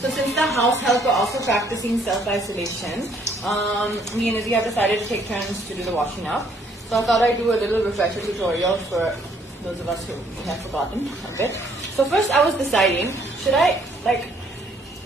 So since the house help are also practicing self-isolation, um, me and Izzy have decided to take turns to do the washing up. So I thought I'd do a little refresher tutorial for those of us who have forgotten a bit. So first I was deciding, should I like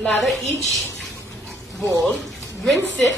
lather each bowl, rinse it,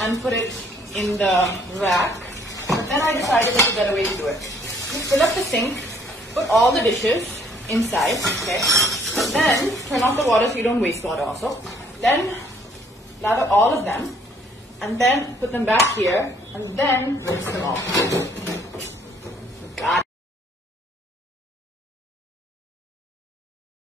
and put it in the rack. But then I decided there's a better way to do it. Just fill up the sink, put all the dishes inside, okay? Then turn off the water so you don't waste water also. Then lather all of them, and then put them back here, and then rinse them off.